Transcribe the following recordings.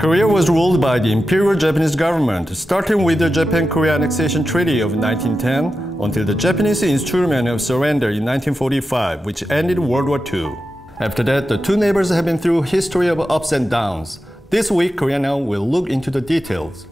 Korea was ruled by the Imperial Japanese government, starting with the Japan-Korea Annexation Treaty of 1910 until the Japanese instrument of surrender in 1945, which ended World War II. After that, the two neighbors have been through history of ups and downs. This week, Korea Now will look into the details.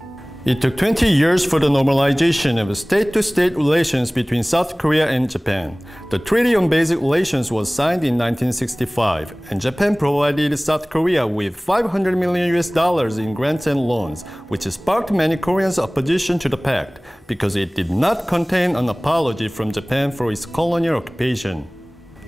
It took 20 years for the normalization of state-to-state relations between South Korea and Japan. The Treaty on Basic Relations was signed in 1965, and Japan provided South Korea with 500 million US dollars in grants and loans, which sparked many Koreans' opposition to the pact because it did not contain an apology from Japan for its colonial occupation.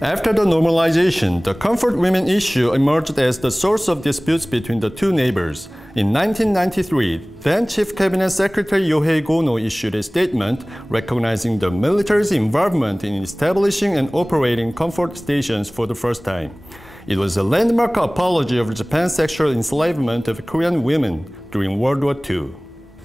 After the normalization, the comfort women issue emerged as the source of disputes between the two neighbors. In 1993, then Chief Cabinet Secretary Yohei Kono issued a statement recognizing the military's involvement in establishing and operating comfort stations for the first time. It was a landmark apology of Japan's sexual enslavement of Korean women during World War II.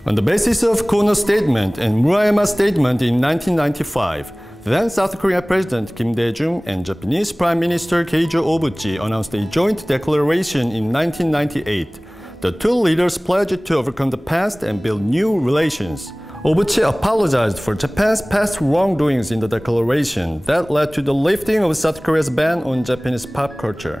On the basis of Kono's statement and Murayama's statement in 1995, then South Korea President Kim Dae-jung and Japanese Prime Minister Keijo Obuchi announced a joint declaration in 1998. The two leaders pledged to overcome the past and build new relations. Obuchi apologized for Japan's past wrongdoings in the declaration that led to the lifting of South Korea's ban on Japanese pop culture.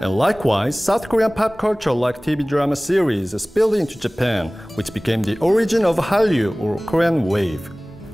And likewise, South Korean pop culture like TV drama series spilled into Japan, which became the origin of Hallyu or Korean wave.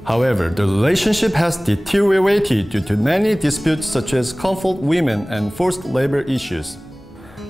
However, the relationship has deteriorated due to many disputes such as comfort women and forced labor issues.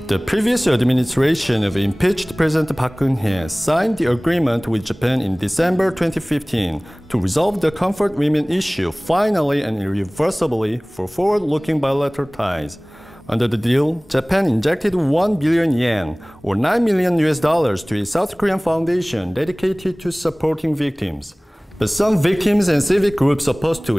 The previous administration of impeached President Park Geun-hye signed the agreement with Japan in December 2015 to resolve the comfort women issue finally and irreversibly for forward-looking bilateral ties. Under the deal, Japan injected 1 billion yen or 9 million US dollars to a South Korean foundation dedicated to supporting victims. But some victims and civic groups opposed to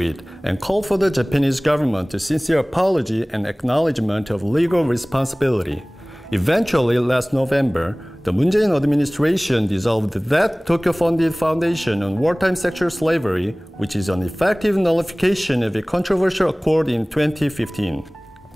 it and called for the Japanese government to sincere apology and acknowledgement of legal responsibility. Eventually, last November, the Moon Jae-in administration dissolved that Tokyo-funded Foundation on Wartime Sexual Slavery, which is an effective nullification of a controversial accord in 2015.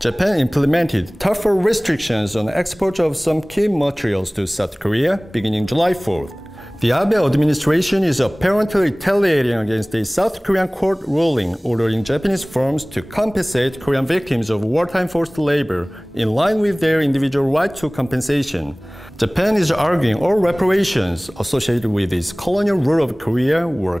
Japan implemented tougher restrictions on export of some key materials to South Korea beginning July 4th. The Abe administration is apparently retaliating against a South Korean court ruling ordering Japanese firms to compensate Korean victims of wartime forced labor in line with their individual right to compensation. Japan is arguing all reparations associated with its colonial rule of Korea were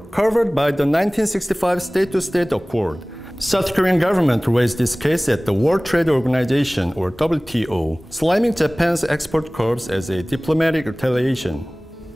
covered by the 1965 State-to-State Accord. South Korean government raised this case at the World Trade Organization or WTO, slamming Japan's export curbs as a diplomatic retaliation.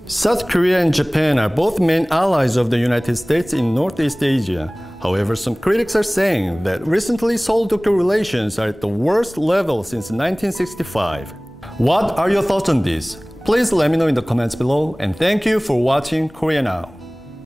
South Korea and Japan are both main allies of the United States in Northeast Asia. However, some critics are saying that recently Seoul-Tokyo relations are at the worst level since 1965. What are your thoughts on this? Please let me know in the comments below and thank you for watching Korea Now.